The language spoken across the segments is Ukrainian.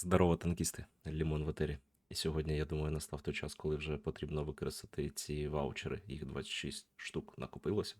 Здорово, танкісти, Лімон в етері. І сьогодні, я думаю, настав той час, коли вже потрібно використати ці ваучери. Їх 26 штук накопилося.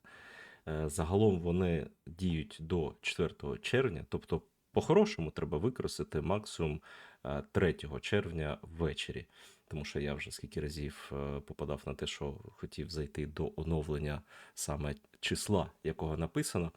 Е, Загалом вони діють до 4 червня, тобто, по-хорошому, треба використати максимум е, 3 червня ввечері. Тому що я вже скільки разів е, попадав на те, що хотів зайти до оновлення саме числа, якого написано,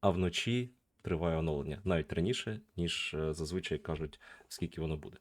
а вночі триває оновлення навіть раніше, ніж е, зазвичай кажуть, скільки воно буде.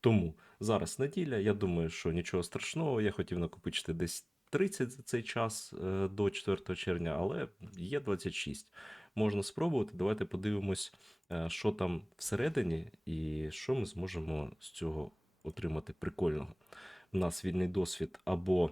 Тому зараз неділя. Я думаю, що нічого страшного. Я хотів накопичити десь 30 за цей час е, до 4 червня, але є 26. Можна спробувати. Давайте подивимось, е, що там всередині, і що ми зможемо з цього отримати прикольного. У нас вільний досвід або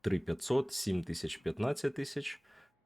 3500, 7000, 15 тисяч.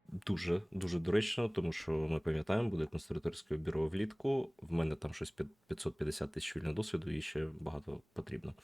Дуже дуже доречно, тому що ми пам'ятаємо, буде конструкторське бюро влітку. В мене там щось під 550 тисяч вільного досвіду і ще багато потрібно.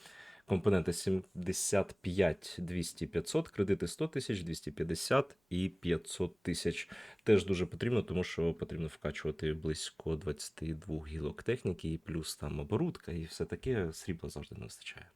Компоненти 75, 200, 500, кредити 100 тисяч, 250 і 500 тисяч. Теж дуже потрібно, тому що потрібно вкачувати близько 22 гілок техніки, і плюс там оборудка, і все таке срібла завжди не вистачає.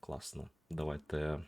Класно. Давайте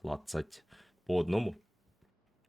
клацать по одному.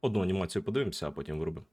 Одну анімацію подивимося, а потім виробимо.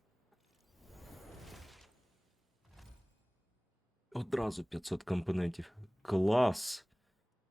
Одразу 500 компонентів. Клас!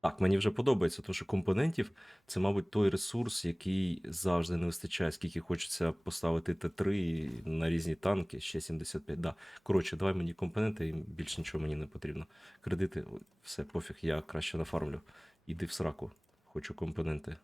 Так, мені вже подобається, тому що компонентів це, мабуть, той ресурс, який завжди не вистачає, скільки хочеться поставити Т3 на різні танки, ще 75. Да. Коротше, давай мені компоненти, і більше нічого мені не потрібно. Кредити, все, пофіг, я краще нафармлю. Іди в сраку. Хочу компоненти.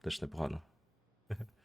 Теж непогано.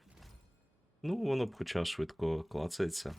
Ну, воно б хоча швидко клацається.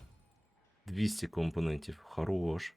200 компонентів. Хорош.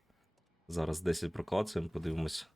Зараз 10 проклацаємо, подивимось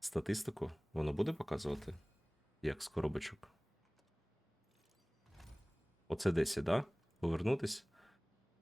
статистику. Воно буде показувати, як з коробочок. Оце 10, да? Повернутись.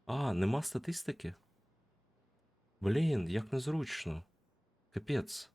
А, нема статистики. Блін, як незручно. Капець.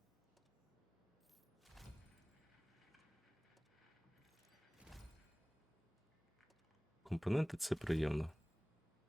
Компоненти це приємно.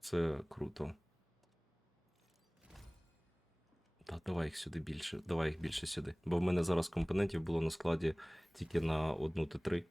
Це круто. Та давай їх сюди більше. Давай їх більше сюди. Бо в мене зараз компонентів було на складі тільки на одну Т3.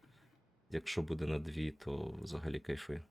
Якщо буде на дві, то взагалі кайфи.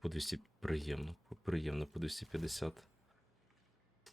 По 200 приємно, приємно, по 250.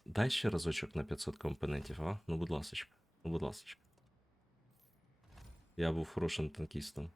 Дай ще разочок на 500 компонентів, а? Ну, будь ласочка. Ну, будь ласочка. Я був хорошим танкістом.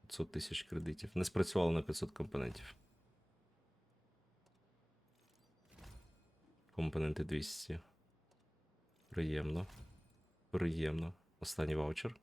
500 тисяч кредитів. Не спрацювало на 500 компонентів. Компоненти 200. Приємно. Приємно. Останній ваучер.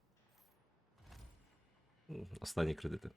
Останні кредити.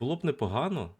Було б непогано,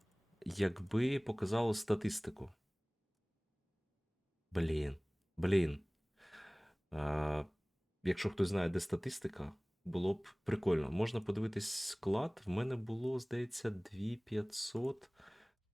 якби показало статистику. Блін. Блін. А, якщо хтось знає, де статистика, було б прикольно. Можна подивитись склад. В мене було, здається, 2500,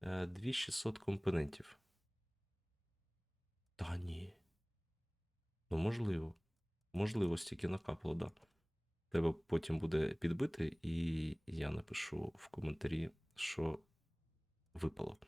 е, 2600 компонентів. Та ні. Ну, можливо. Можливо, стільки накапало, да. Треба потім буде підбити, і я напишу в коментарі, що випало.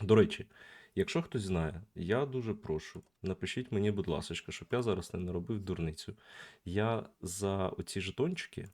До речі, якщо хтось знає, я дуже прошу, напишіть мені, будь ласка, щоб я зараз не наробив дурницю. Я за оці жетончики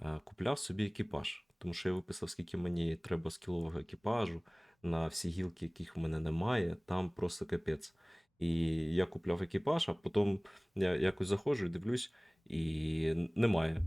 е, купляв собі екіпаж, тому що я виписав, скільки мені треба скілового екіпажу на всі гілки, яких в мене немає, там просто капець. І я купляв екіпаж, а потім я якось заходжу і дивлюсь, і немає.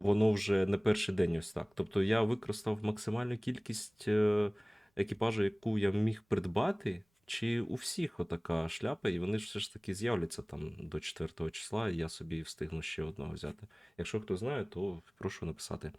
Воно вже не перший день ось так. Тобто я використав максимальну кількість е, екіпажу, яку я міг придбати, чи у всіх отака шляпа, і вони ж все ж таки з'являться там до 4 числа, і я собі встигну ще одного взяти. Якщо хто знає, то прошу написати.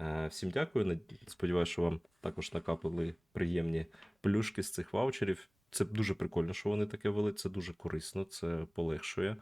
Е, Всім дякую. Сподіваюся, що вам також накапали приємні плюшки з цих ваучерів. Це дуже прикольно, що вони таке вели. Це дуже корисно, це полегшує.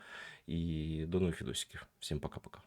І до нових відосиків. Всім пока-пока.